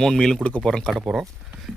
மூணு மீலும் கொடுக்க போகிறோம் கட்ட போகிறோம்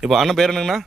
இப்போ அண்ணன் பேர் என்னங்கண்ணா?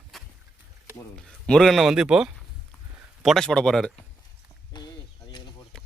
முருகண்ணன் வந்து இப்போது பொட்டாஷ் போட போகிறாரு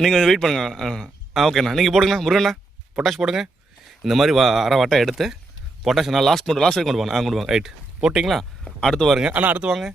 நீங்கள் வெயிட் பண்ணுங்க. ஆ, ஆ ஓகேண்ணா நீங்கள் போடுங்கண்ணா. முருகண்ணா பொட்டாஷ் போடுங்க. இந்த மாதிரி வா அரை வட்டை எடுத்து பொட்டாஷ் நான் லாஸ்ட் கொண்டு லாஸ்ட் வரைக்கும் கொண்டு வாங்க ஆ கொண்டு வாங்க. ரைட் போட்டிங்களா? அடுத்து வாருங்க. அண்ணா அடுத்து வாங்க.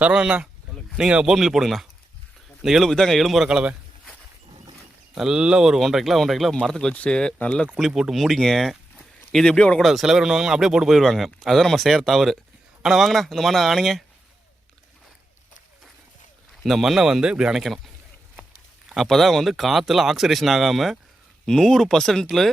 சரவணண்ணா நீங்கள் போன் மில் போடுங்கண்ணா. இந்த எலும்பு இதாங்க எலும்புற கலவை. நல்லா ஒரு ஒன்றரை கிலோ ஒன்றரை கிலோ மரத்துக்கு வச்சு நல்லா குழி போட்டு மூடிங்க. இது இப்படியே விடக்கூடாது. சில பேர் என்ன அப்படியே போட்டு போயிடுவாங்க. அதுதான் நம்ம செய்கிற தவறு. ஆனால் வாங்கண்ணா இந்த மண்ணை அணைங்க. இந்த மண்ணை வந்து இப்படி அணைக்கணும். அப்போ தான் வந்து காற்றுல ஆக்சிடேஷன் ஆகாமல் நூறு பர்சன்ட்டில்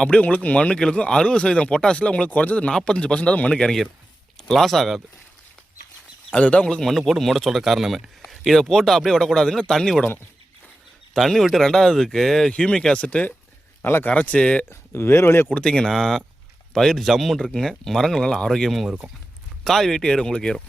அப்படியே உங்களுக்கு மண்ணுக்கு இழுக்கும் அறுபது சதவீதம் பொட்டாசில் உங்களுக்கு குறைஞ்சது நாற்பத்தஞ்சு பர்சன்டாவது மண்ணுக்கு இறங்கிடும் லாஸ் ஆகாது. அதுதான் உங்களுக்கு மண்ணு போட்டு மூட சொல்கிற காரணமே. இதை போட்டு அப்படியே விடக்கூடாதுங்க. தண்ணி விடணும். தண்ணி விட்டு ரெண்டாவதுக்கு ஹியூமிக் ஆசிட்டு நல்லா கரைச்சி வேறு வழியாக கொடுத்தீங்கன்னா பயிர் ஜம்முன்னு இருக்குங்க. மரங்கள் நல்லா ஆரோக்கியமாகவும் இருக்கும். காய் வெயிட்டு ஏறும் உங்களுக்கு ஏறும்.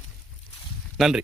நன்றி.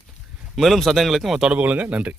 மேலும் சந்தேகங்களுக்கு தொடர்பு கொள்ளுங்கள் நன்றி.